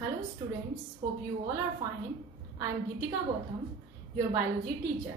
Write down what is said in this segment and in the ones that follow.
Hello students, hope you all are fine. I am Geetika Gautam, your biology teacher.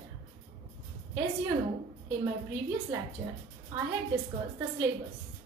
As you know, in my previous lecture, I had discussed the syllabus.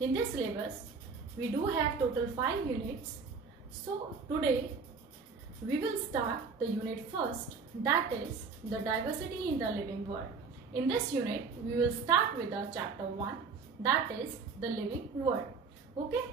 In this syllabus, we do have total 5 units. So today, we will start the unit first, that is the diversity in the living world. In this unit, we will start with the chapter 1, that is the living world. Okay,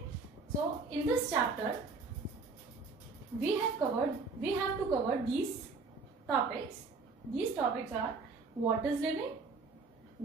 so in this chapter, we have covered we have to cover these topics. These topics are what is living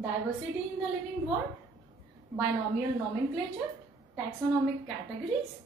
diversity in the living world binomial nomenclature taxonomic categories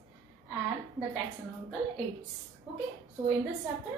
and the taxonomical aids okay so in this chapter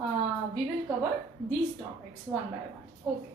uh, we will cover these topics one by one. Okay.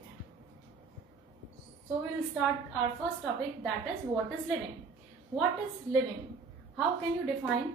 So we will start our first topic that is what is living. What is living? How can you define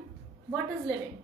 what is living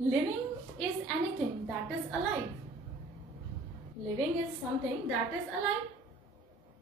Living is anything that is alive. Living is something that is alive.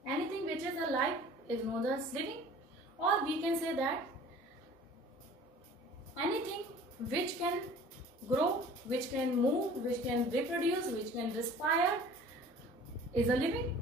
Anything which is alive is known as living. Or we can say that anything which can grow, which can move, which can reproduce, which can respire is a living.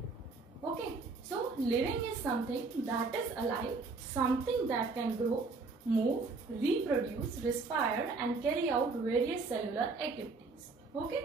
Okay. So living is something that is alive, something that can grow, move, reproduce, respire and carry out various cellular activities. Okay?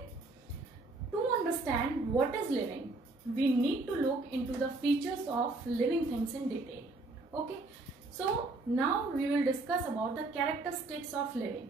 To understand what is living, we need to look into the features of living things in detail. Okay? So, now we will discuss about the characteristics of living.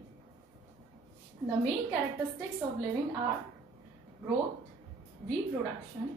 The main characteristics of living are growth, reproduction,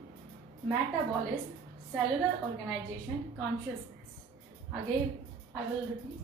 metabolism, cellular organization, consciousness. Again, I will repeat.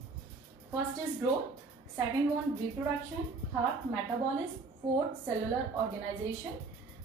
First is growth, second one reproduction, third metabolism, fourth cellular organization,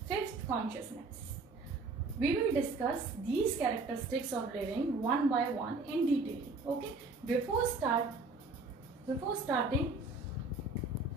fifth consciousness. We will discuss these characteristics of living one by one in detail. Okay. Before start, before starting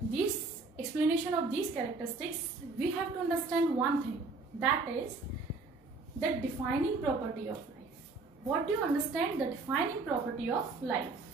this explanation of these characteristics, we have to understand one thing. That is the defining property of life. What do you understand the defining property of life?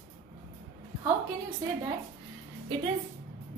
How can you say that it is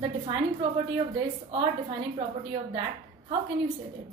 the defining property of this or defining property of that? How can you say that?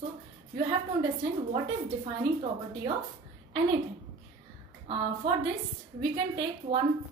So you have to understand what is defining property of anything. Uh, for this we can take one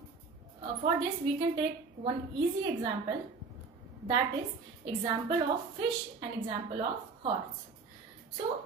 uh, for this we can take one easy example. That is example of fish and example of horse. So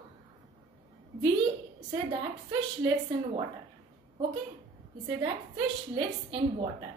we say that fish lives in water. Okay we say that fish lives in water.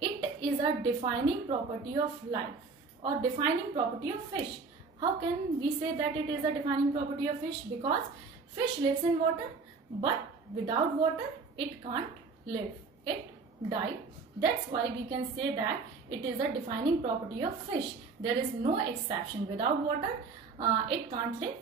It is a defining property of life or defining property of fish. How can we say that it is a defining property of fish? Because fish lives in water but without water it can't live. It died. That's why we can say that it is a defining property of fish. There is no exception. Without water uh, it can't live.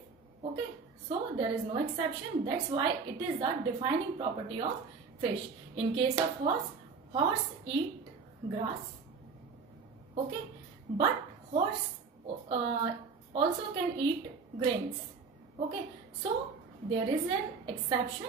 Okay. So there is no exception. That's why it is the defining property of fish. In case of horse, horse eat grass. Okay. But horse uh, also can eat grains. Okay. So there is an exception.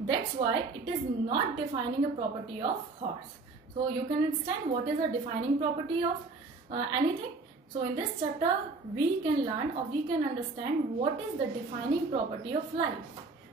That's why it is not defining a property of horse. So you can understand what is a defining property of uh, anything. So in this chapter, we can learn or we can understand what is the defining property of life.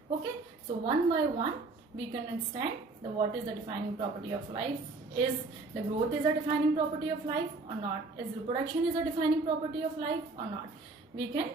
Okay. So one by one, we can understand the what is the defining property of life is the growth is a defining property of life or not is reproduction is a defining property of life or not. We can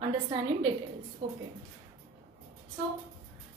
understand in details okay. So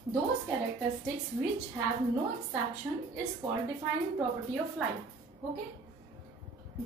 those characteristics which have no exception is called defining property of life okay.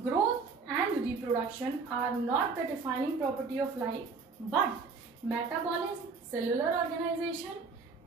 Growth and reproduction are not the defining property of life but metabolism cellular organization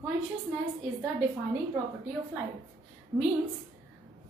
consciousness is the defining property of life. Means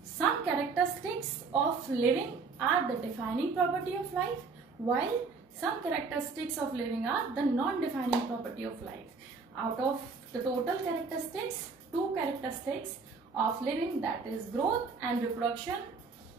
some characteristics of living are the defining property of life while some characteristics of living are the non-defining property of life. Out of the total characteristics, two characteristics of living that is growth and reproduction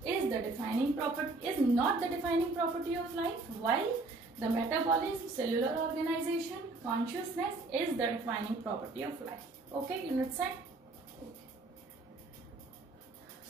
is the defining property is not the defining property of life while the metabolism, cellular organization, consciousness is the defining property of life. Okay, you understand?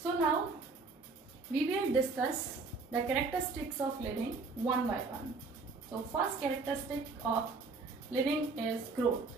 So now we will discuss the characteristics of living one by one. So first characteristic of living is growth.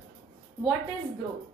What is growth?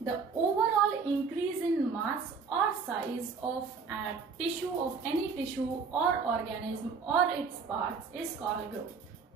The overall increase in mass or size of a tissue of any tissue or organism or its parts is called growth.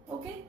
Okay?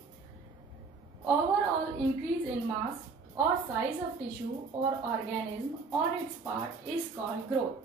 Overall increase in mass or size of tissue or organism or its part is called growth.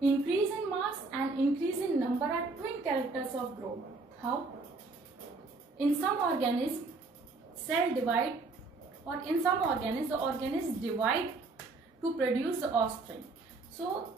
Increase in mass and increase in number are twin characters of growth. How? In some organisms, cell divide or in some organisms, the organisms divide to produce the offspring. So,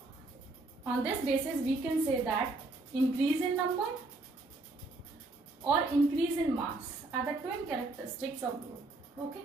on this basis, we can say that increase in number or increase in mass are the twin characteristics of growth. Okay.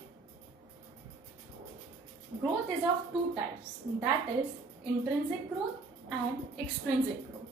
Growth is of two types. That is intrinsic growth and extrinsic growth.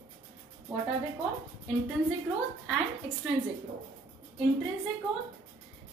What are they called? Intrinsic growth and extrinsic growth. Intrinsic growth,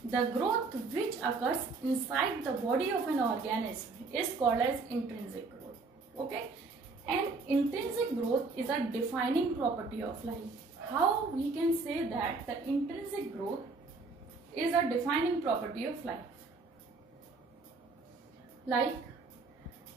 the growth which occurs inside the body of an organism is called as intrinsic growth. Okay? And intrinsic growth is a defining property of life. How we can say that the intrinsic growth is a defining property of life. Like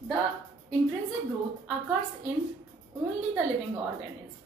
the intrinsic growth occurs in only the living organism,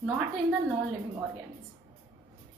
not in the non-living organism.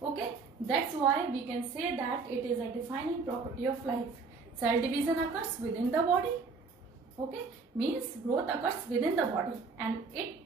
Okay, that's why we can say that it is a defining property of life. Cell division occurs within the body. Okay, means growth occurs within the body and it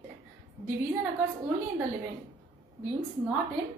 division occurs only in the living beings, not in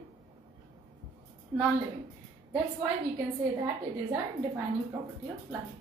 non-living. That's why we can say that it is a defining property of life.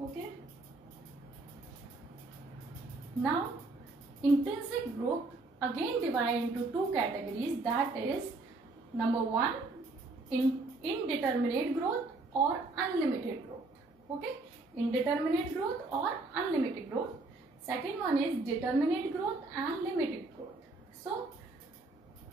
Okay. Now, intrinsic growth again divided into two categories that is number one in indeterminate growth or unlimited growth okay indeterminate growth or unlimited growth second one is determinate growth and limited growth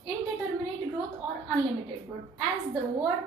indeterminate growth or unlimited growth. As the word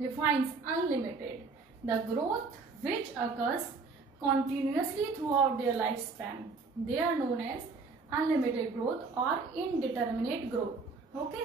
defines unlimited the growth which occurs continuously throughout their lifespan they are known as unlimited growth or indeterminate growth. Okay?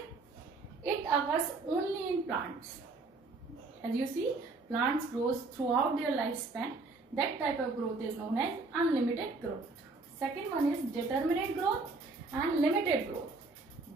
It occurs only in plants. As you see plants grows throughout their lifespan. That type of growth is known as unlimited growth. Second one is determinate growth and limited growth.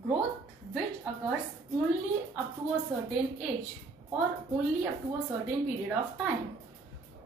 Growth which occurs only up to a certain age or only up to a certain period of time.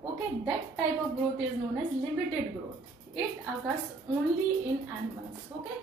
Okay that type of growth is known as limited growth. It occurs only in animals. Okay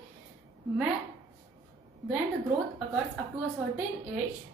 when the growth occurs up to a certain age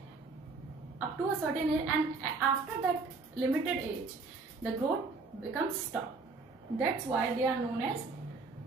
up to a certain age and after that limited age the growth becomes stop that's why they are known as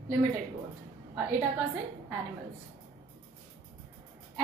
limited growth. Uh, it occurs in animals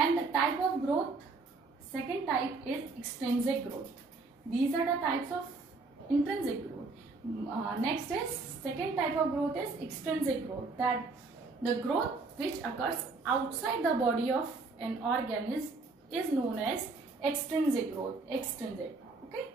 and the type of growth second type is extrinsic growth. These are the types of intrinsic growth. Uh, next is second type of growth is extrinsic growth. That the growth which occurs outside the body of an organism is known as extrinsic growth extrinsic okay?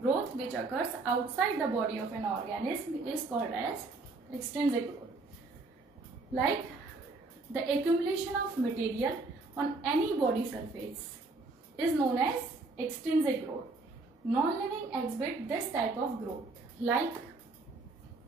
Growth which occurs outside the body of an organism is called as extrinsic growth. Like the accumulation of material on any body surface is known as extrinsic growth. Non-living exhibit this type of growth. Like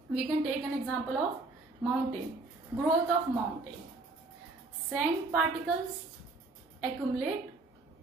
we can take an example of mountain growth of mountain. Sand particles accumulate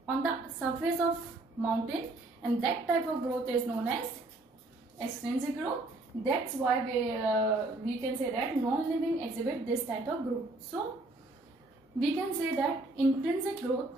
on the surface of mountain and that type of growth is known as extrinsic growth. That's why we, uh, we can say that non-living exhibit this type of growth. So we can say that intrinsic growth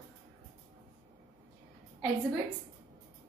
exhibits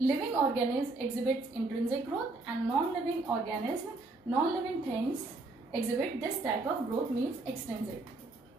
living organism exhibits intrinsic growth and non-living organism non-living things exhibit this type of growth means extrinsic.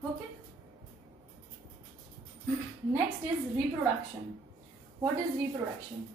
Okay? Next is reproduction. What is reproduction?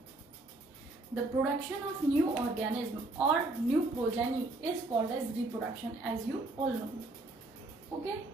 The production of new organism or new progeny is called as reproduction as you all know. Okay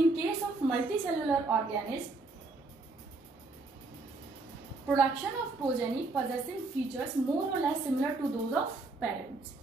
in case of multicellular organism Production of progeny possessing features more or less similar to those of parents.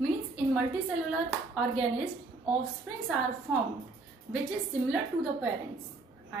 Means in multicellular organisms, offsprings are formed which is similar to the parents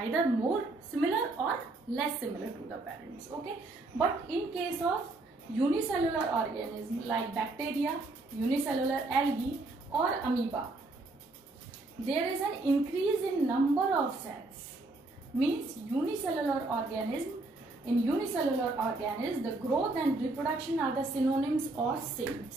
either more similar or less similar to the parents okay but in case of unicellular organism like bacteria unicellular algae or amoeba there is an increase in number of cells. Means unicellular organism. In unicellular organisms the growth and reproduction are the synonyms or same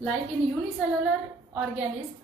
like in unicellular organism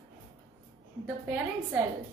the parent cell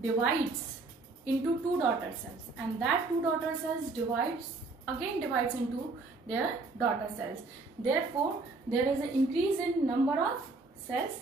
divides into two daughter cells. And that two daughter cells divides again divides into their daughter cells. Therefore there is an increase in number of cells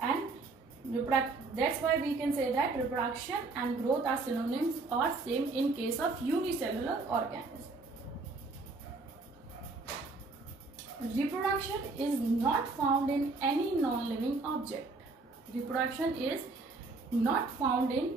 and that's why we can say that reproduction and growth are synonyms or same in case of unicellular organisms reproduction is not found in any non-living object reproduction is not found in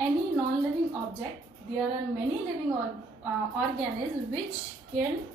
any non-living object. There are many living or, uh, organisms which can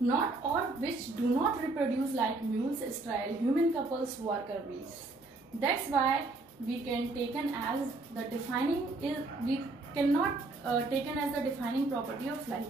not or which do not reproduce like mules, sterile, human couples, worker bees. That's why we can taken as the defining is we cannot uh, taken as the defining property of life.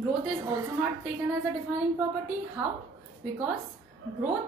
Growth is also not taken as a defining property. How? Because growth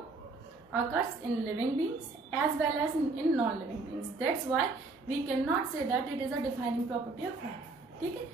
occurs in living beings as well as in, in non-living beings. That's why we cannot say that it is a defining property of life. Okay?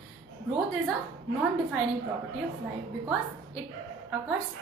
Growth is a non-defining property of life because it occurs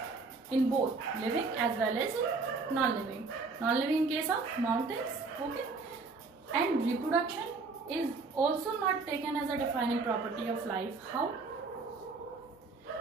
in both living as well as in non-living. Non-living case of mountains. Okay? And reproduction is also not taken as a defining property of life. How?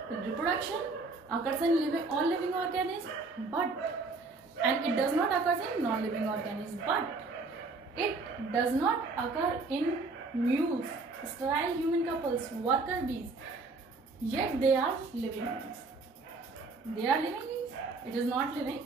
Reproduction occurs in living, all living organisms but and it does not occur in non-living organisms but it does not occur in mules sterile human couples worker bees yet they are living they are living beings it is not living.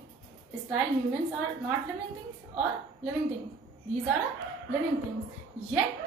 Sterile humans are not living things or living things. These are living things. Yet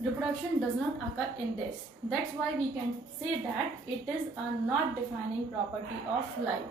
reproduction does not occur in this. That's why we can say that it is a not defining property of life.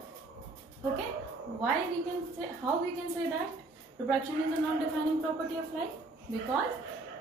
Okay? Why we can say how we can say that reproduction is a non-defining property of life? Because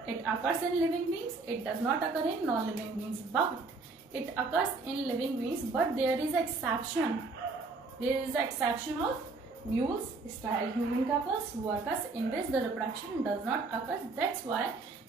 it occurs in living beings it does not occur in non-living beings. But it occurs in living beings but there is exception there is exception of mules sterile human couples workers in which the reproduction does not occur that's why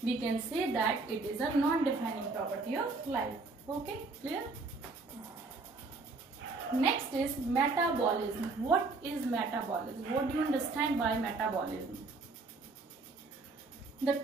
we can say that it is a non-defining property of life okay clear Next is metabolism. What is metabolism? What do you understand by metabolism? The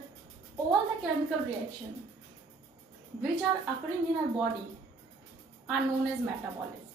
all the chemical reaction which are occurring in our body are known as metabolism.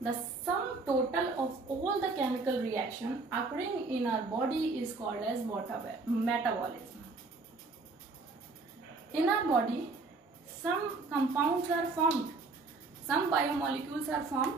The sum total of all the chemical reaction occurring in our body is called as metabolism. In our body, some compounds are formed some biomolecules are formed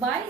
by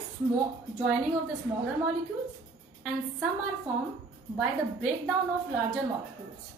joining of the smaller molecules and some are formed by the breakdown of larger molecules.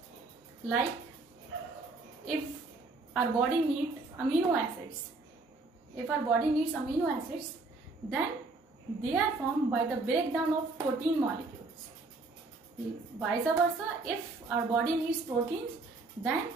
Like if our body needs amino acids, if our body needs amino acids, then they are formed by the breakdown of protein molecules. Vice versa, if our body needs proteins, then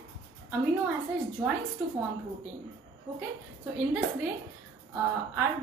amino acids joins to form protein. Okay? So in this way uh, our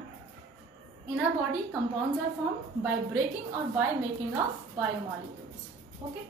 in our body compounds are formed by breaking or by making of biomolecules. Okay?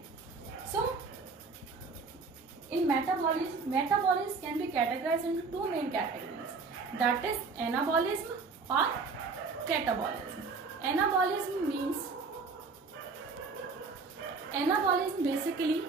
So in metabolism metabolism can be categorized into two main categories that is anabolism or catabolism anabolism means anabolism basically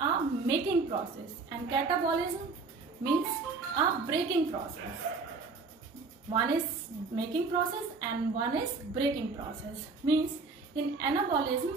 a making process and catabolism means a breaking process. One is making process and one is breaking process. Means in anabolism,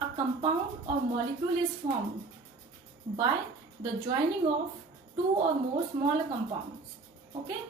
a compound or molecule is formed by the joining of two or more smaller compounds. Okay?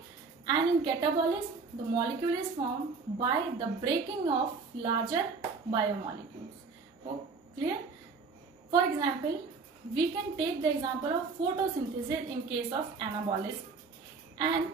And in catabolism, the molecule is formed by the breaking of larger biomolecules. Oh, clear? For example, we can take the example of photosynthesis in case of anabolism and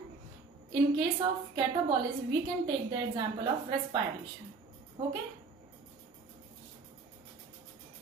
in case of catabolism we can take the example of respiration okay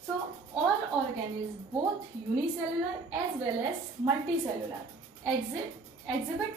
so all organisms both unicellular as well as multicellular exhibit, exhibit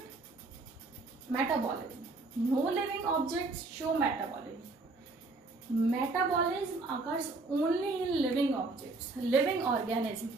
metabolism. No living objects show metabolism. Metabolism occurs only in living objects. Living organism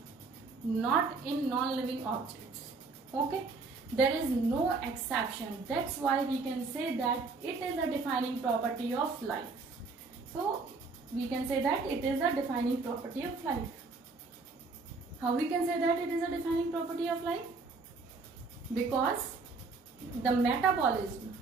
not in non-living objects. Okay? There is no exception. That's why we can say that it is a defining property of life. So we can say that it is a defining property of life. How we can say that it is a defining property of life? Because the metabolism,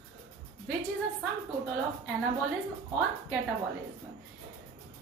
which is a sum total of anabolism or catabolism,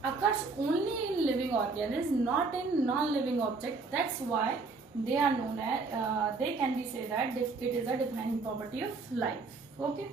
occurs only in living organisms, not in non-living objects. That's why they are known as, uh, they can be said that it is a defining property of life. Okay.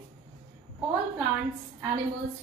All plants, animals,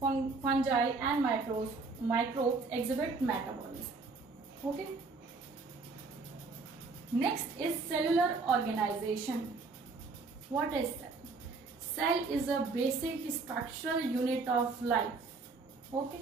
fungi and microbes, microbes exhibit metabolism. Okay. Next is cellular organization. What is cell? Cell is a basic structural unit of life. Okay.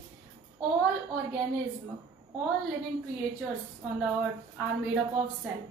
All organisms, all living creatures on the earth are made up of cell.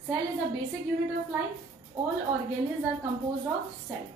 Cell is a basic unit of life. All organisms are composed of cell.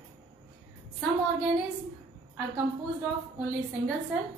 Some organisms are composed of only single cell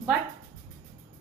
but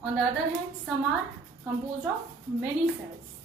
on the other hand some are composed of many cells.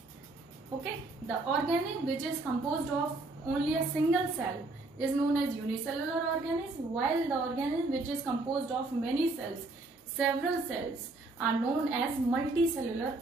Okay, the organism which is composed of only a single cell is known as unicellular organism while the organism which is composed of many cells, several cells are known as multicellular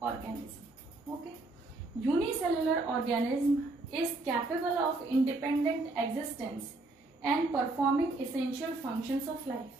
organism. Okay, unicellular organism is capable of independent existence and performing essential functions of life.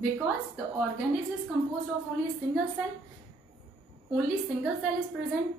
Because the organism is composed of only a single cell, only single cell is present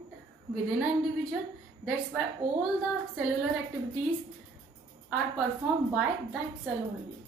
within an individual. That's why all the cellular activities are performed by that cell only.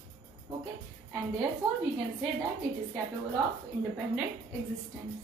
Okay, and therefore we can say that it is capable of independent existence.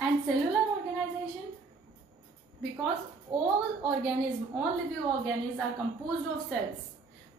And cellular organization because all organisms, all living organisms are composed of cells.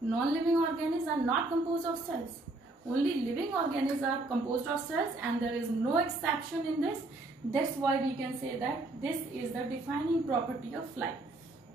Non-living organisms are not composed of cells. Only living organisms are composed of cells and there is no exception in this. That's why we can say that this is the defining property of life.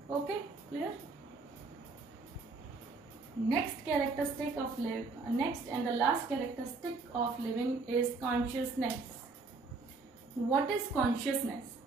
Okay, clear? Next characteristic of live, next and the last characteristic of living is consciousness. What is consciousness?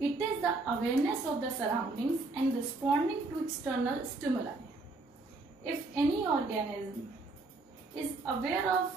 It is the awareness of the surroundings and responding to external stimuli. If any organism is aware of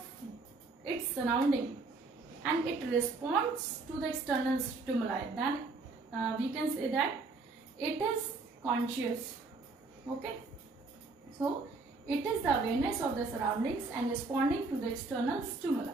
its surrounding and it responds to the external stimuli, then uh, we can say that it is conscious. Okay. So, it is the awareness of the surroundings and responding to the external stimuli.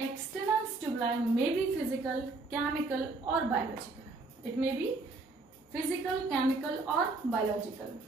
External stimuli may be physical chemical और biological it may be physical chemical और biological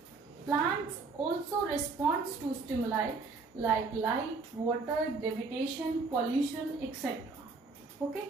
plants also responds to stimuli like light water gravitation pollution etcetera okay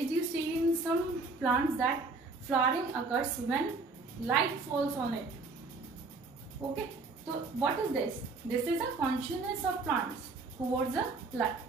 is you see in some plants that flowering occurs when light falls on it okay तो what is this this is a consciousness of plants towards a light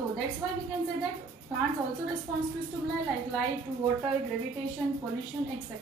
So that's why we can say that plants also respond to stimuli like light, water, gravitation, pollution, etc.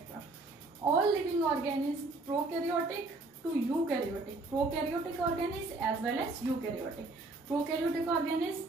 All living organisms, prokaryotic to eukaryotic, prokaryotic organisms as well as eukaryotic. Prokaryotic organisms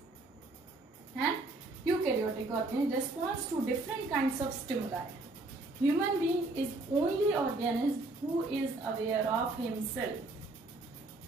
and eukaryotic organisms responds to different kinds of stimuli. Human being is only organism who is aware of himself.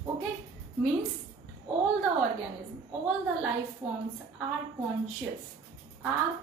Okay, means all the organisms, all the life forms are conscious, are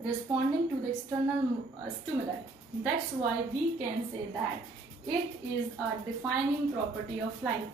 responding to the external uh, stimuli. That's why we can say that it is a defining property of life.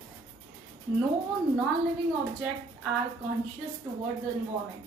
No non-living object are conscious towards the environment.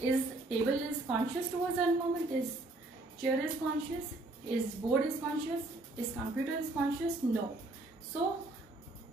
Is table is conscious towards the environment? Is chair is conscious? Is board is conscious? Is computer is conscious? No. So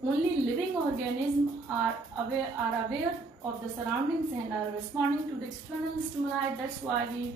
only living organisms are aware, are aware of the surroundings and are responding to the external stimuli. That's why we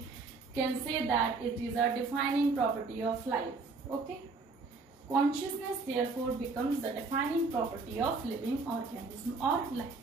can say that it is a defining property of life. Okay. consciousness therefore becomes the defining property of living organism or life.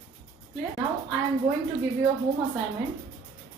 Clear? Now I am going to give you a home assignment.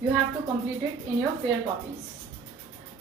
You have to complete it in your fair copies.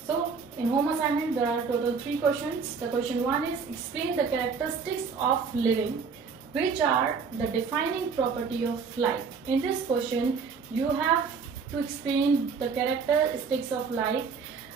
So in home assignment there are total three questions. The question one is explain the characteristics of living which are the defining property of life. In this question you have to explain the characteristics of life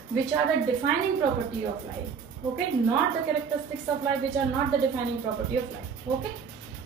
which are the defining property of life. Okay? Not the characteristics of life which are not the defining property of life. Okay?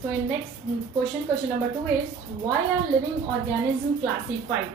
So in next mm, question question number two is why are living organisms classified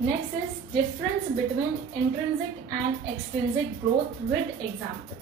next is difference between intrinsic and extrinsic growth with example.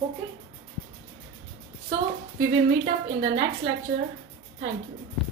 Okay? So we will meet up in the next lecture. Thank you